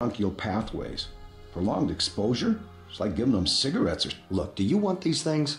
bronchial pathways. Prolonged exposure? It's like giving them cigarettes or. Look, do you want these things?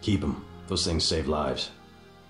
Keep them. Those things save lives.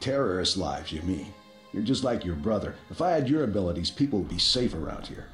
Terrorist lives, you mean? You're just like your brother. If I had your abilities, people would be safe around here.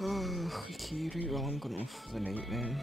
Oh, right, well, I'm going off for the night then.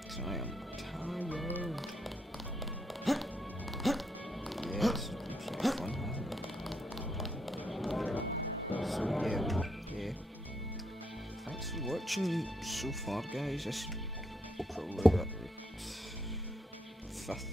Because I am tired. yes, it's been fun, hasn't it? So, yeah, yeah. Thanks for watching so far, guys. This is probably about the fifth,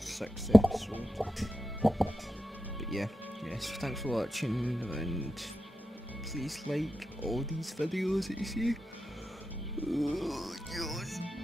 sixth episode. But yeah, yes, thanks for watching and please like all these videos that you see.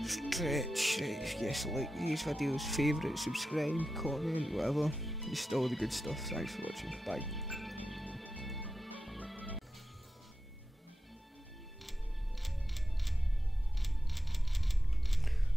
Stretch. Yes, like these videos, favourite, subscribe, comment, whatever. Just all the good stuff. Thanks for watching. Bye.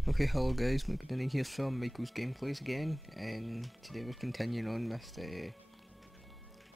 Okay, hello guys, Michael Denny here from Michael's Gameplays again, and today we're continuing on with uh,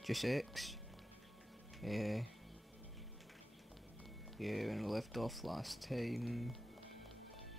Deus Ex. Uh, yeah, when I left off last time,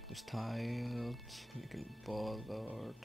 was tired, I couldn't bothered,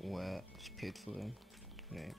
wet, just paid for them, right,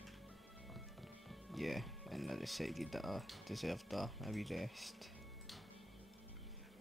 yeah, and I decided that I deserved a, a wee rest.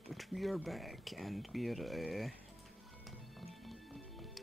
But we are back, and we are, uh, I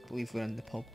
believe we're in the pub.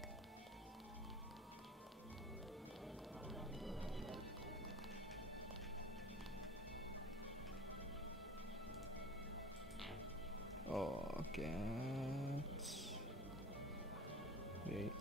38.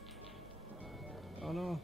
Oh no,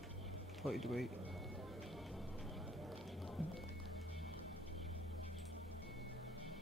40 degree.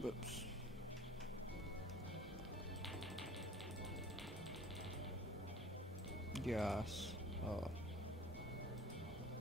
Whoops. Yes. Oh.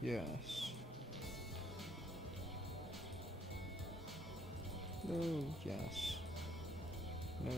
Yes. No, yes. No.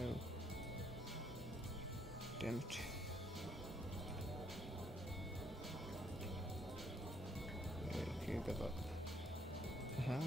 Damn it. Up. Aha,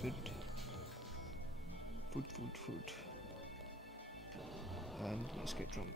food. Food, food, food. And let's get drunk.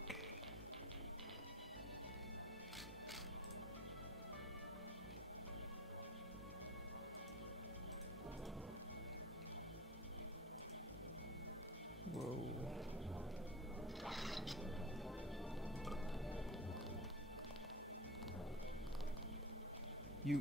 You.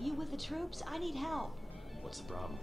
Hey, you with the troops? I need help. What's the problem?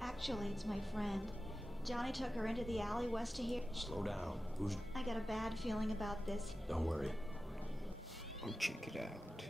Actually, it's my friend. Johnny took her into the alley west of here. Slow down. Who's... I got a bad feeling about this. Don't worry. I'll check it out.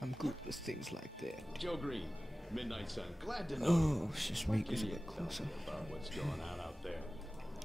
I'm good with things like that. Joe Greene, Midnight Sun. Glad to know. Oh, let's just make Can a bit closer. about what's going on out there?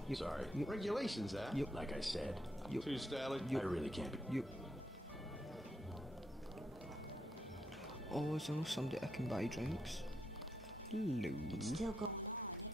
Yep. Sorry. Yep. Regulations, huh? Yep. Like I said, Yep. Too stylish. Yep. I really can't be... You. Oh, is there somebody I can buy drinks? Hello. It's still go.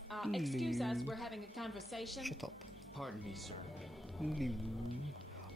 Uh, excuse us, we're having a conversation. Shut up. Pardon me, sir. Hello.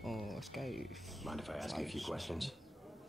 Oh, this guy. Mind if I ask you a few questions?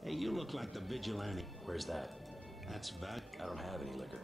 Hey, you look like the vigilante. Where's that? That's bad. I don't have any liquor.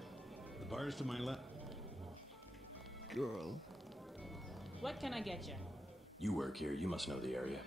The bar's to my left. Girl. What can I get you? You work here. You must know the area.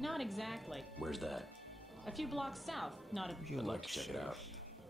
Not exactly. Where's that? A few blocks south. Not a. You I'd like to check it out.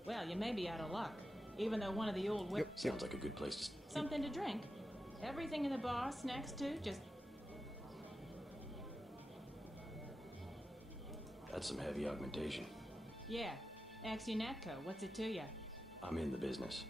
Well, you may be out of luck. Even though one of the old whip. Sounds like a good place to... Something to drink. Everything in the bar, snacks too. Just That's some heavy augmentation. yeah. Ex-UNATCO. What's it to you? I'm in the business.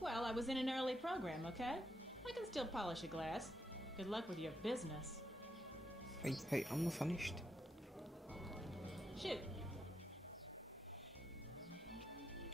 Well, I was in an early program. Okay. I can still polish a glass. Good luck with your business. Hey, hey, I'm not finished. Shoot.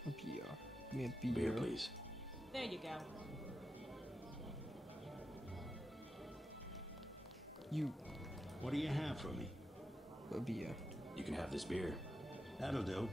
A beer. Give me a beer. Beer, please. There you go. You. What do you have for me? A beer. Uh, you can have this beer. That'll do.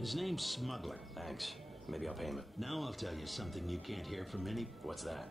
His name's Smuggler. Thanks. Maybe I'll pay him. a- Now I'll tell you something you can't hear from any What's that?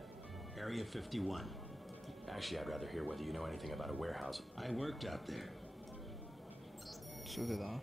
Area 51. Actually, I'd rather hear whether you know anything about a warehouse. I worked out there. So did I.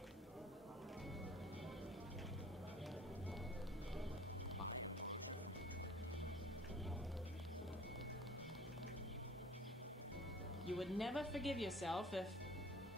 never forgive yourself if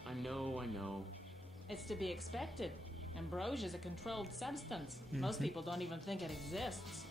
I know, I know. it's to be expected. Ambrosia's a controlled substance. Mm-hmm. Most people don't even think it exists.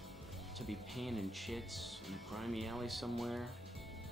To be panning chits in a grimy alley somewhere.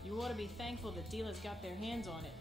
You ought to be thankful the dealers got their hands on it.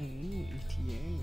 Ooh, ETN.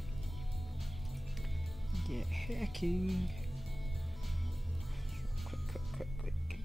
Get hacking. Quick, quick, quick, quick.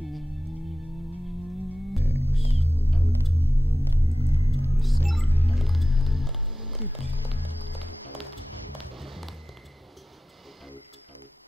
Ooh.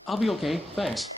I'll be okay, thanks.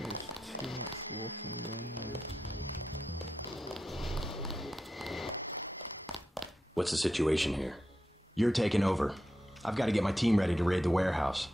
There's too much walking going on. What's the situation here? You're taking over. I've got to get my team ready to raid the warehouse.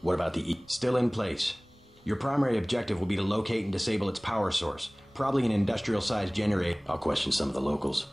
What about the E? Still in place. Your primary objective will be to locate and disable its power source, probably an industrial sized generator. I'll question some of the locals.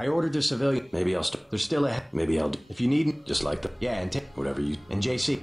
I ordered the civilian. Maybe I'll st- There's still a. Maybe I'll do. If you need. Just like the. Yeah, and, take Whatever you. and JC.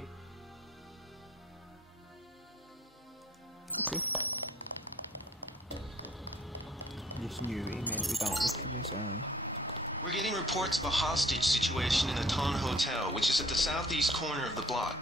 Okay. Just knew he meant without looking in his eye. We're getting reports of a hostage situation in the Ton Hotel, which is at the southeast corner of the block.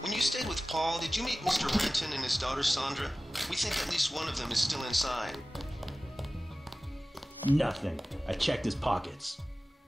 When you stayed with Paul, did you meet Mr. Renton and his daughter Sandra? We think at least one of them is still inside. Nothing. I checked his pockets.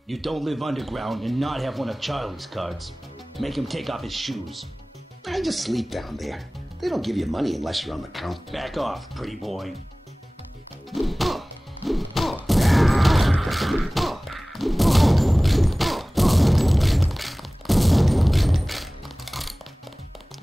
You don't live underground and not have one of Charlie's cards. Make him take off his shoes. I just sleep down there. They don't give you money unless you're on the count. Back off, pretty boy.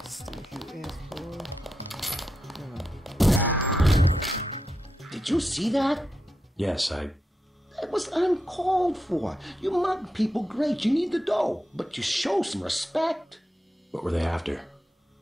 Still who is for? Did you see that? Yes, I. That was uncalled for. You mug people great. You need the dough. But you show some respect. What were they after?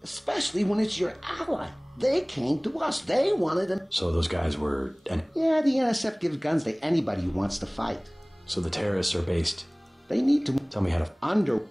Especially when it's your ally. They came to us. They wanted them. So those guys were. And Yeah, the NSF gives guns to anybody who wants to fight. so the terrorists are based. They need to Tell me how to. under.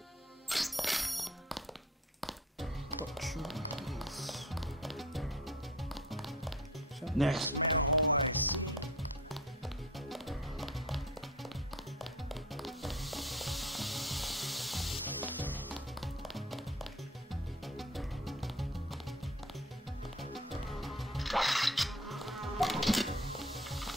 Next.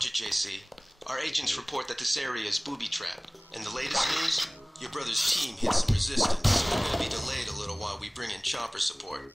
Watch it, JC. Our agents report that this area is booby-trapped. And the latest news? Your brother's team hit some resistance, so we'll be delayed a little while we bring in chopper support.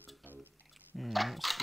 Mm, that's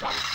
good.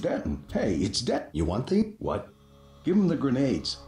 Denton. Hey, it's Denton. You want the? What? Give him the grenades.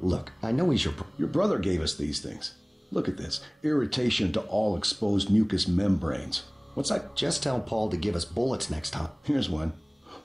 Look, I know he's your. Your brother gave us these things. Look at this. Irritation to all exposed mucous membranes. What's that? Just tell Paul to give us bullets next time. Here's one.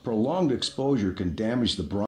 Prolonged exposure can damage the bronchi.